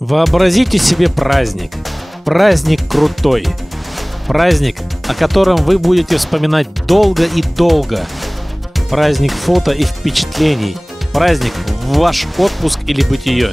Вообразите себе праздник. Праздник крутой. Праздник, о котором вы будете вспоминать долго и долго. Праздник фото и впечатлений. Праздник в ваш отпуск или бытие.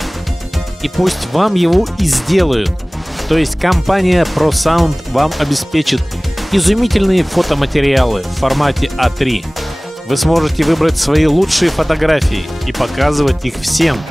И пусть вам его и сделают. То есть компания ProSound вам обеспечит изумительные фотоматериалы в формате А3. Вы сможете выбрать свои лучшие фотографии и показывать их всем –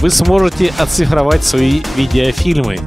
вы сможете оцифровать свои видеофильмы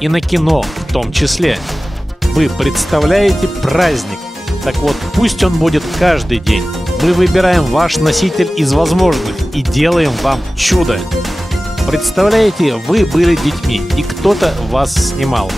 и на кино в том числе. Вы представляете праздник. Так вот, пусть он будет каждый день. Мы выбираем ваш носитель из возможных и делаем вам чудо. Представляете, вы были детьми, и кто-то вас снимал.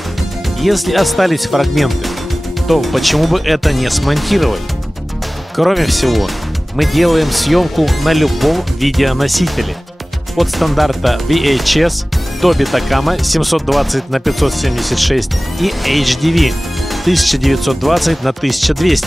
Если остались фрагменты, то почему бы это не смонтировать? Кроме всего, мы делаем съемку на любом видеоносителе – от стандарта VHS Dolby Tacoma 720 на 576 и HDV 1920 на 1200.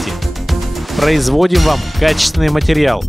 Производим вам качественный материал.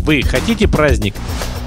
Вы хотите праздник,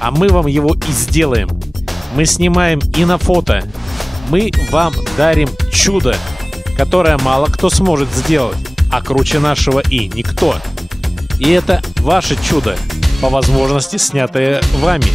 а мы вам его и сделаем. Мы снимаем и на фото. Мы вам дарим чудо, которое мало кто сможет сделать, а круче нашего и никто. И это ваше чудо, по возможности снятое вами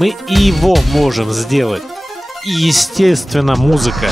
мы и его можем сделать. И, естественно, музыка.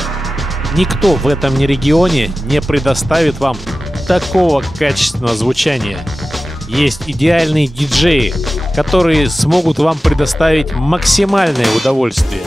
Никто в этом не регионе не предоставит вам такого качественного звучания. Есть идеальные диджеи, которые смогут вам предоставить максимальное удовольствие.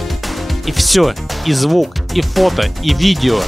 И все, и звук, и фото, и видео.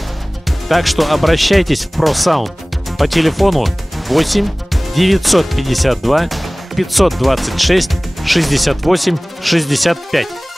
Так что обращайтесь в ProSound по телефону 8 952 526 68 65.